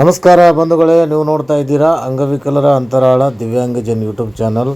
ನಮಸ್ಕಾರ ಬಂಧುಗಳೇ, ನೀವು ನೋಡ್ತಾ ಇದ್ದೀರಾ ಅಂಗವಿಕಲರ ಅಂತರಾಳ ದಿವ್ಯಾಂಗ ದಿವ್ಯಾಂಗಜನ್ ಯೂಟ್ಯೂಬ್ ಚಾನಲ್.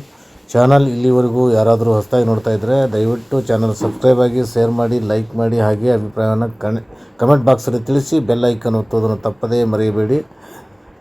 ಚಾನಲ್ ಇಲ್ಲಿವರೆಗೂ ಯಾರಾದರೂ ಹೊಸದಾಗಿ ನೋಡ್ತಾ ಇದ್ದರೆ ದಯವಿಟ್ಟು ಚಾನಲ್ ಸಬ್ಸ್ಕ್ರೈಬ್ ಆಗಿ, ಶೇರ್ ಮಾಡಿ, ಲೈಕ್ ಮಾಡಿ, ಹಾಗೆ ಅಭಿಪ್ರಾಯವನ್ನು ಕಮೆಂಟ್ ಬಾಕ್ಸಲ್ಲಿ ತಿಳಿಸಿ ಬೆಲ್ ಐಕನ್ ಒತ್ತೋದನ್ನು ತಪ್ಪದೇ ಮರೆಯಬೇಡಿ.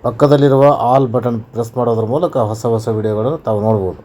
ಪಕ್ಕದಲ್ಲಿರುವ ಆಲ್ ಬಟನ್ ಪ್ರೆಸ್ ಮಾಡೋದ್ರ ಮೂಲಕ ಹೊಸ ಹೊಸ ವಿಡಿಯೋಗಳನ್ನು ತಾವು ನೋಡ್ಬೋದು.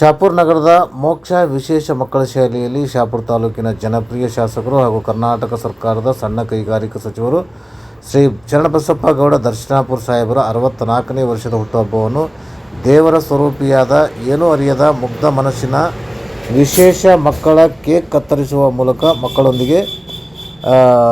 ಶಾಪುರ್ ನಗರದ ಮೋಕ್ಷ ವಿಶೇಷ ಮಕ್ಕಳ ಶಾಲೆಯಲ್ಲಿ ಶಾಪುರ್ ತಾಲೂಕಿನ ಜನಪ್ರಿಯ ಶಾಸಕರು ಹಾಗೂ ಕರ್ನಾಟಕ ಸರ್ಕಾರದ ಸಣ್ಣ ಕೈಗಾರಿಕಾ ಸಚಿವರು ಶ್ರೀ ಚರಣಬಸಪ್ಪ ಗೌಡ ದರ್ಶನಾಪುರ ಸಾಹೇಬರ ಅರವತ್ತ ನಾಲ್ಕನೇ ವರ್ಷದ ಹುಟ್ಟುಹಬ್ಬವನ್ನು ದೇವರ ಸ್ವರೂಪಿಯಾದ ಏನೂ ಅರಿಯದ ಮುಗ್ಧ ಮನಸ್ಸಿನ ವಿಶೇಷ ಮಕ್ಕಳ ಕೇಕ್ ಕತ್ತರಿಸುವ ಮೂಲಕ ಮಕ್ಕಳೊಂದಿಗೆ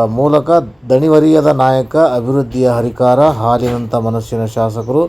ಮೂಲಕ ದಣಿವರಿಯದ ನಾಯಕ, ಅಭಿವೃದ್ಧಿಯ ಹರಿಕಾರ ಹಾಲಿನಂಥ ಮನಸ್ಸಿನ ಶಾಸಕರು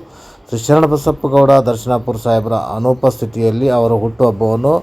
ಶ್ರೀ ಶರಣಬಸಪ್ಪ ಗೌಡ ದರ್ಶನಾಪುರ ಸಾಹೇಬರ ಅನುಪಸ್ಥಿತಿಯಲ್ಲಿ ಅವರ ಹುಟ್ಟುಹಬ್ಬವನ್ನು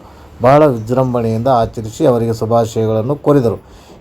ಬಹಳ ವಿಜೃಂಭಣೆಯಿಂದ ಆಚರಿಸಿ ಅವರಿಗೆ ಶುಭಾಶಯಗಳನ್ನು ಕೋರಿದರು.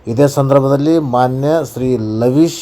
ಇದೇ ಸಂದರ್ಭದಲ್ಲಿ ಮಾನ್ಯ ಶ್ರೀ ಲವೀಶ್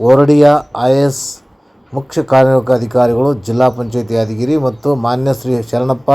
ಓರಡಿಯಾ ಐ ಮುಖ್ಯ ಕಾರ್ಯನಿರ್ವಾಹಕ ಅಧಿಕಾರಿಗಳು, ಜಿಲ್ಲಾ ಪಂಚಾಯತಿ ಯಾದಗಿರಿ ಮತ್ತು ಮಾನ್ಯ ಶ್ರೀ ಶರಣಪ್ಪ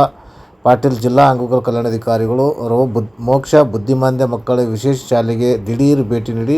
ಪಾಟೀಲ್, ಜಿಲ್ಲಾ ಅಂಗವಿಕಲ ಕಲ್ಯಾಣಾಧಿಕಾರಿಗಳು ಅವರು ಬುದ್, ಮೋಕ್ಷ ಬುದ್ಧಿಮಾಂದ್ಯ ಮಕ್ಕಳ ವಿಶೇಷ ಶಾಲೆಗೆ ದಿಢೀರ್ ಭೇಟಿ ನೀಡಿ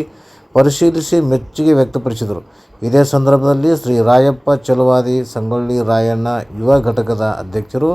ಪರಿಶೀಲಿಸಿ ಮೆಚ್ಚುಗೆ ವ್ಯಕ್ತಪಡಿಸಿದರು. ಇದೇ ಸಂದರ್ಭದಲ್ಲಿ ಶ್ರೀ ರಾಯಪ್ಪ ಚಲುವಾದಿ ಸಂಗೊಳ್ಳಿ ರಾಯಣ್ಣ ಯುವ ಘಟಕದ ಅಧ್ಯಕ್ಷರು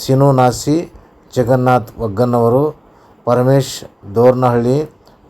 ಸಿನು ನಾಸಿ, ಜಗನ್ನಾಥ್ ಒಗ್ಗನ್ನವರು ಪರಮೇಶ್ ದೋರ್ನಹಳ್ಳಿ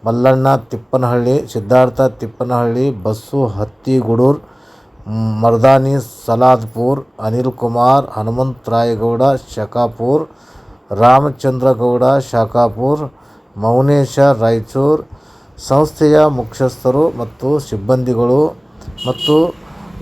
ಮಲ್ಲಣ್ಣ ತಿಪ್ಪನಹಳ್ಳಿ, ಸಿದ್ಧಾರ್ಥ ತಿಪ್ಪನಹಳ್ಳಿ, ಬಸ್ಸು ಹತ್ತಿಗುಡೂರ್, ಮರ್ದಾನಿ ಸಲಾದ್ಪುರ್ ಅನಿಲ್ ಕುಮಾರ್ ಹನುಮಂತರಾಯಗೌಡ, ಶಕಾಪುರ್, ರಾಮಚಂದ್ರಗೌಡ, ಶಾಖಾಪುರ್, ಮೌನೇಶ, ರಾಯಚೂರ್, ಸಂಸ್ಥೆಯ ಮುಖ್ಯಸ್ಥರು ಮತ್ತು ಸಿಬ್ಬಂದಿಗಳು ಮತ್ತು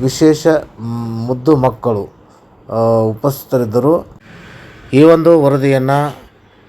ವಿಶೇಷ ಮುದ್ದು ಮಕ್ಕಳು ಉಪಸ್ಥಿತರಿದ್ದರು. ಈ ಒಂದು ವರದಿಯನ್ನು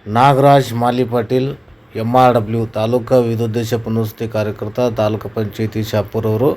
Nagaraj Mali Patil M R W taluka ವಿದ್ಯುದ್ದೇಶ ಪುನರ್ವಸತಿ ಕಾರ್ಯಕರ್ತ ತಾಲೂಕು ಪಂಚಾಯಿತಿ ಶಾಪುರ್ ಅವರು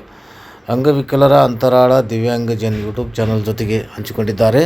ಅಂಗವಿಕಲರ ಅಂತರಾಳ ದಿವ್ಯಾಂಗ ದಿವ್ಯಾಂಗಜನ್ ಯೂಟ್ಯೂಬ್ ಚಾನಲ್ ಜೊತೆಗೆ ಹಂಚಿಕೊಂಡಿದ್ದಾರೆ.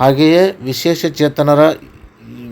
ಹಾಗೆಯೇ ವಿಶೇಷ ಚೇತನರ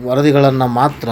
ವರದಿಗಳನ್ನು ಮಾತ್ರ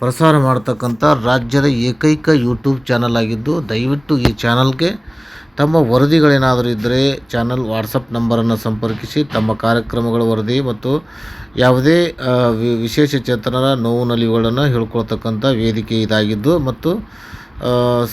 ಪ್ರಸಾರ ಮಾಡತಕ್ಕಂಥ ರಾಜ್ಯದ ಏಕೈಕ ಯೂಟ್ಯೂಬ್ ಚಾನಲ್ ಆಗಿದ್ದು ದಯವಿಟ್ಟು ಈ ಚಾನಲ್ಗೆ ತಮ್ಮ ವರದಿಗಳೇನಾದರೂ ಇದ್ದರೆ ಚಾನಲ್ ವಾಟ್ಸಪ್ ನಂಬರನ್ನು ಸಂಪರ್ಕಿಸಿ ತಮ್ಮ ಕಾರ್ಯಕ್ರಮಗಳ ವರದಿ ಮತ್ತು ಯಾವುದೇ ವಿಶೇಷ ಚೇತನರ ನೋವು ನಲಿವುಗಳನ್ನು ಹೇಳ್ಕೊಳ್ತಕ್ಕಂಥ ವೇದಿಕೆ ಇದಾಗಿದ್ದು ಮತ್ತು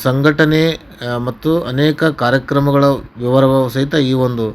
ಸಂಘಟನೆ ಮತ್ತು ಅನೇಕ ಕಾರ್ಯಕ್ರಮಗಳ ವಿವರ ಸಹಿತ ಈ ಒಂದು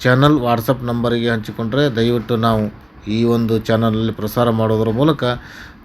ಚಾನಲ್ ವಾಟ್ಸಪ್ ನಂಬರಿಗೆ ಹಂಚಿಕೊಂಡರೆ ದಯವಿಟ್ಟು ನಾವು ಈ ಒಂದು ಚಾನಲಲ್ಲಿ ಪ್ರಸಾರ ಮಾಡೋದರ ಮೂಲಕ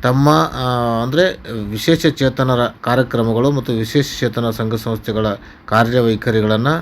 ತಮ್ಮ ಅಂದರೆ ವಿಶೇಷ ಚೇತನರ ಕಾರ್ಯಕ್ರಮಗಳು ಮತ್ತು ವಿಶೇಷ ಚೇತನ ಸಂಘ ಸಂಸ್ಥೆಗಳ ಕಾರ್ಯವೈಖರಿಗಳನ್ನು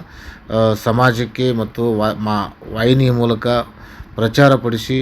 ಸಮಾಜಕ್ಕೆ ಮತ್ತು ವಾಹಿನಿಯ ಮೂಲಕ ಪ್ರಚಾರಪಡಿಸಿ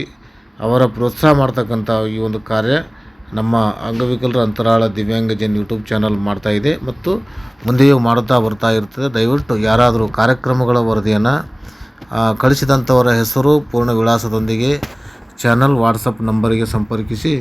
ಅವರ ಪ್ರೋತ್ಸಾಹ ಮಾಡ್ತಕ್ಕಂಥ ಈ ಒಂದು ಕಾರ್ಯ ನಮ್ಮ ಅಂಗವಿಕಲರ ಅಂತರಾಳ ದಿವ್ಯಾಂಗಜನ್ ಯೂಟ್ಯೂಬ್ ಚಾನಲ್ ಮಾಡ್ತಾ ಇದೆ. ಮತ್ತು ಮುಂದೆಯೂ ಮಾಡುತ್ತಾ ಬರ್ತಾ ಇರ್ತದೆ. ದಯವಿಟ್ಟು ಯಾರಾದರೂ ಕಾರ್ಯಕ್ರಮಗಳ ವರದಿಯನ್ನು ಕಳಿಸಿದಂಥವರ ಹೆಸರು, ಪೂರ್ಣ ವಿಳಾಸದೊಂದಿಗೆ ಚಾನಲ್ ವಾಟ್ಸಪ್ ನಂಬರಿಗೆ ಸಂಪರ್ಕಿಸಿ.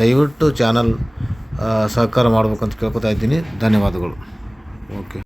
ದಯವಿಟ್ಟು ಚಾನಲ್ ಸಹಕಾರ ಮಾಡಬೇಕಂತ ಕೇಳ್ಕೊತಾ ಇದ್ದೀನಿ. ಧನ್ಯವಾದಗಳು. ಓಕೆ.